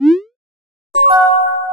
you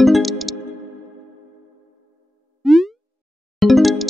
thank you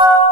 Oh.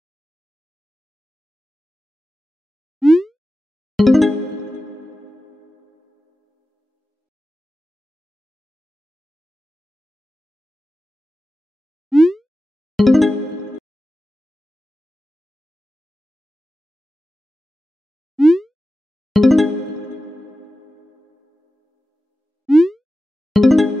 thank you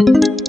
you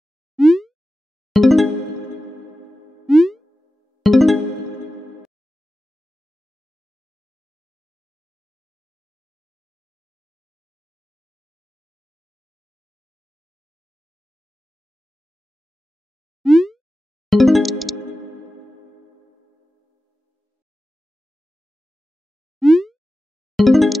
Thank you.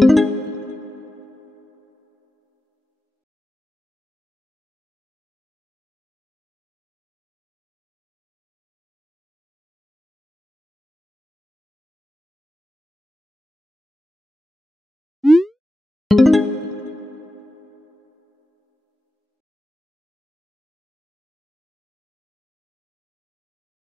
thank you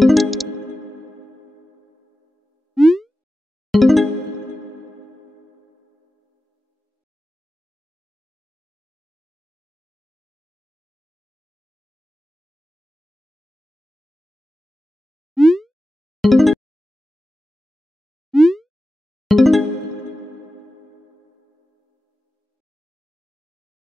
thank you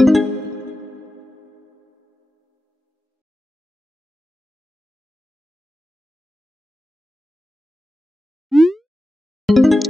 thank you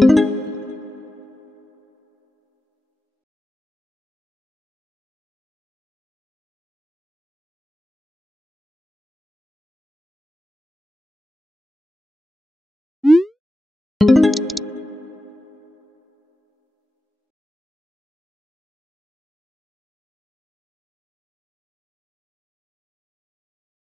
thank you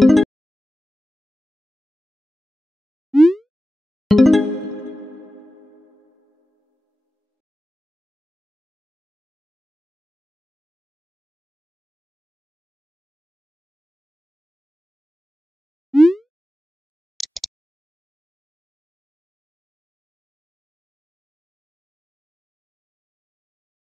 thank you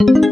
thank you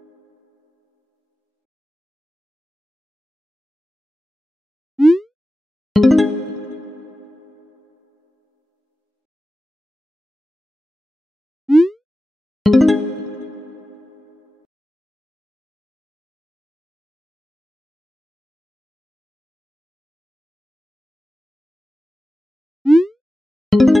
thank you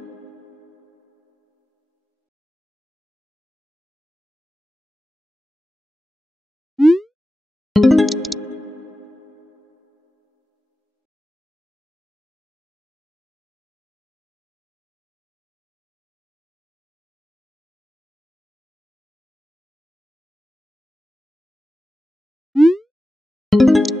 Música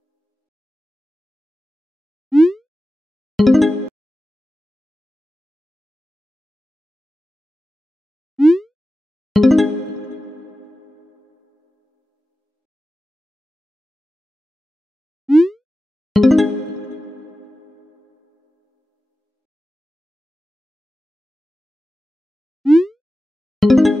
thank you.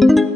thank you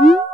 嗯。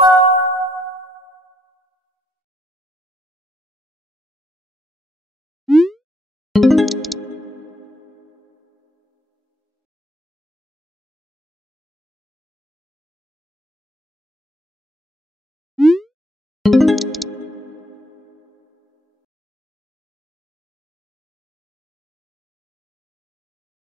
Thank you.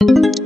thank you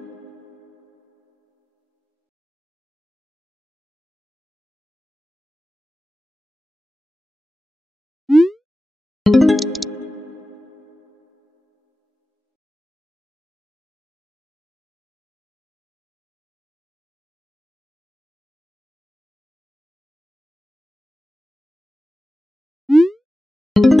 thank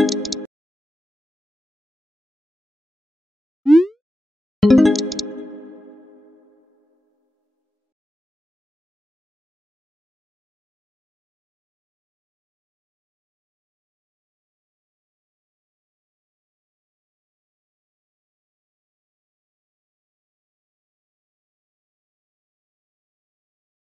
you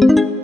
thank you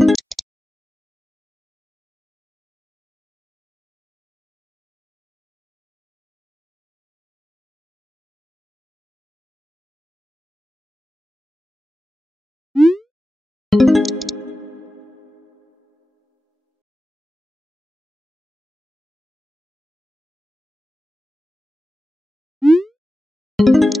Thank you.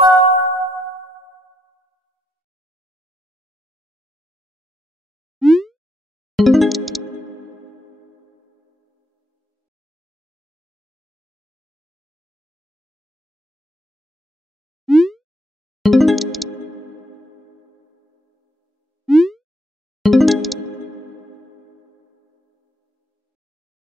Thank you.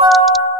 么？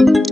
thank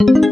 you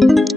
thank you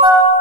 you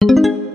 thank you.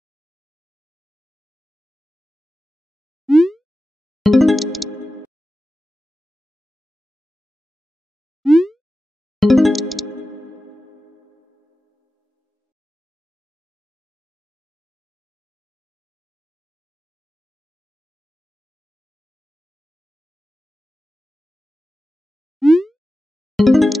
Thank you.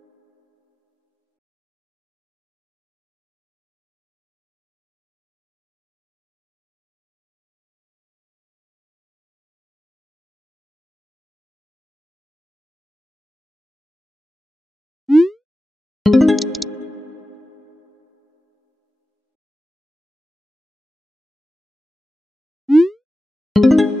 thank you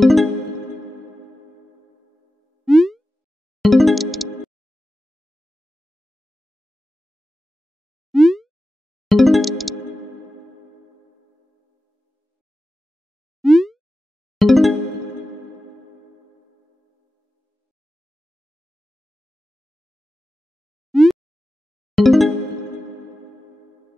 thank you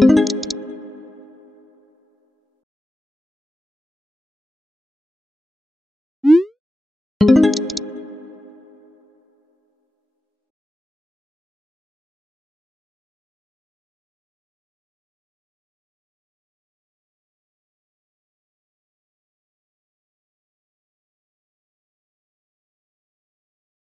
thank you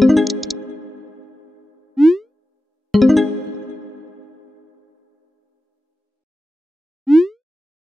thank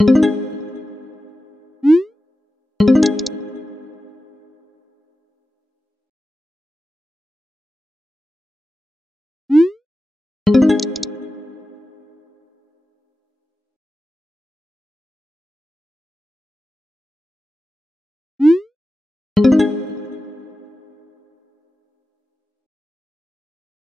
you